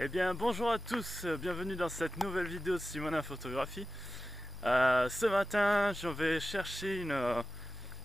Eh bien bonjour à tous, bienvenue dans cette nouvelle vidéo de Simonin Photographie. Euh, ce matin je vais chercher une, euh,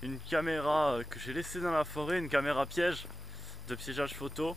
une caméra que j'ai laissée dans la forêt, une caméra piège de piégeage photo.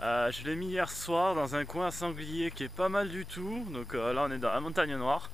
Euh, je l'ai mis hier soir dans un coin sanglier qui est pas mal du tout, donc là on est dans la montagne noire.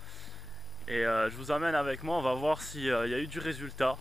Et je vous amène avec moi, on va voir s'il y a eu du résultat.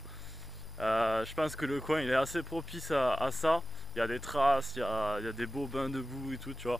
je pense que le coin il est assez propice à, ça. Il y a des traces, il y a, il y a des beaux bains de boue et tout, tu vois.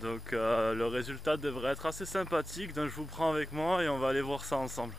Donc euh, le résultat devrait être assez sympathique, donc je vous prends avec moi et on va aller voir ça ensemble.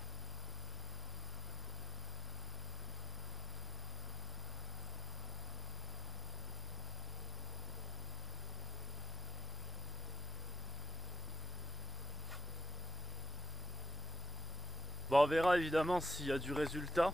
Bon, on verra évidemment s'il y a du résultat.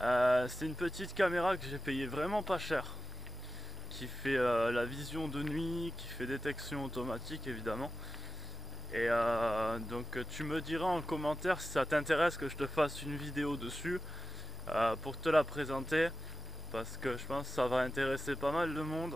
Euh, c'est une petite caméra que j'ai payé vraiment pas cher qui fait euh, la vision de nuit, qui fait détection automatique évidemment. Et euh, donc tu me diras en commentaire si ça t'intéresse que je te fasse une vidéo dessus euh, pour te la présenter parce que je pense que ça va intéresser pas mal de monde.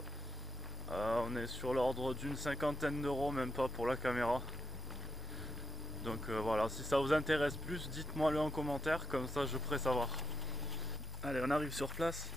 on est sur l'ordre d'une cinquantaine d'euros, même pas pour la caméra. Donc voilà, si ça vous intéresse plus, dites-moi le en commentaire, comme ça je pourrai savoir. Allez, on arrive sur place.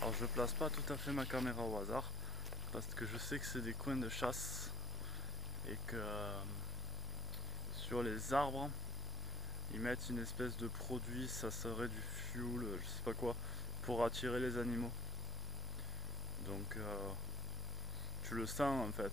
Alors je place pas tout à fait ma caméra au hasard parce que je sais que c'est des coins de chasse et que euh, sur les arbres ils mettent une espèce de produit, ça serait du fuel, je sais pas quoi, pour attirer les animaux. Donc euh, tu le sens en fait,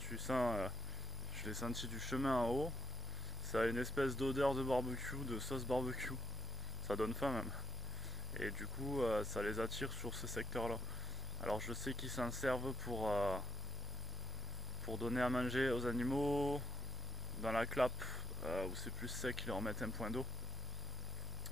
tu sens, euh, je l'ai senti du chemin en haut, ça a une espèce d'odeur de barbecue, de sauce barbecue, ça donne faim même et du coup euh, ça les attire sur ce secteur là alors je sais qu'ils s'en servent pour euh, pour donner à manger aux animaux dans la clappe euh, où c'est plus sec ils leur mettent un point d'eau.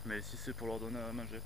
Mais ici c'est pour leur donner à manger.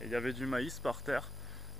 Et il y avait du maïs par terre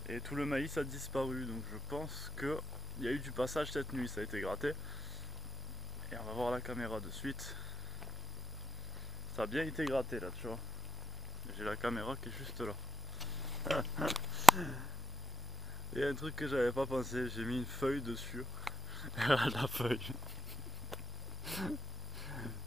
et tout le maïs a disparu. Donc je pense que il y a eu du passage cette nuit ça a été gratté. Et on va voir la caméra de suite. Ça a bien été gratté là tu vois. J'ai la caméra qui est juste là Il y a un truc que j'avais pas pensé, j'ai mis une feuille dessus. la feuille.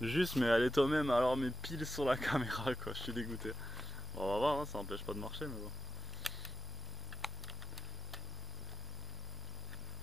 Juste, mais elle est toi-même, alors mes piles sur la caméra, quoi. Je suis dégoûté. on va voir, hein, ça empêche pas de marcher, mais bon.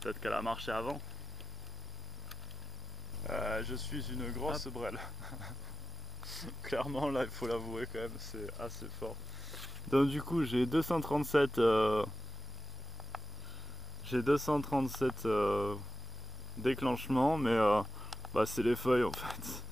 Peut-être qu'elle a marché avant. Euh, je suis une grosse brêle. Clairement, là, il faut l'avouer quand même, c'est assez fort. Donc du coup j'ai 237 euh, j'ai 237 euh, déclenchements mais euh, bah, c'est les feuilles en fait.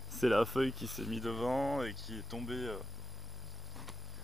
c'est la feuille qui s'est mise devant et qui est tombée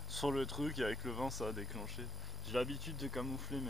sur le truc et avec le vent ça a déclenché. J'ai l'habitude de camoufler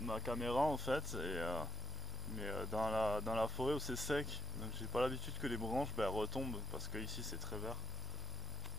ma caméra en fait et mais dans la, dans la forêt où c'est sec donc j'ai pas l'habitude que les branches ben, retombent parce que ici c'est très vert.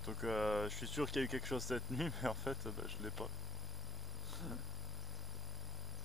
Donc euh, je suis sûr qu'il y a eu quelque chose cette nuit, mais en fait bah, je l'ai pas.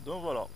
Donc voilà.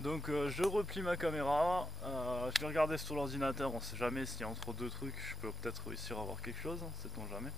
Donc euh, je replie ma caméra, euh, je vais regarder sur l'ordinateur, on sait jamais si entre deux trucs je peux peut-être réussir à voir quelque chose, sait-on jamais.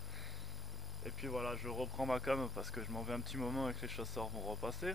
Et puis voilà, je reprends ma cam parce que je m'en vais un petit moment et que les chasseurs vont repasser.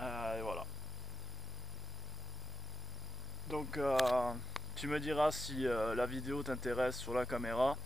et voilà. Donc tu me diras si euh, la vidéo t'intéresse sur la caméra,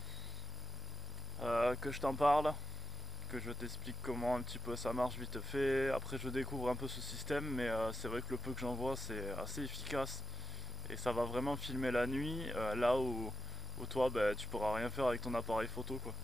euh, que je t'en parle, que je t'explique comment un petit peu ça marche vite fait. Après je découvre un peu ce système, mais euh, c'est vrai que le peu que j'en vois c'est assez efficace et ça va vraiment filmer la nuit, là où, toi ben, tu pourras rien faire avec ton appareil photo quoi.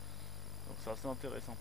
Donc c'est assez intéressant.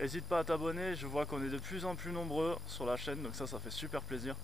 N'hésite pas à t'abonner, je vois qu'on est de plus en plus nombreux sur la chaîne, donc ça ça fait super plaisir.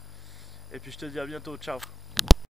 Et puis je te dis à bientôt, ciao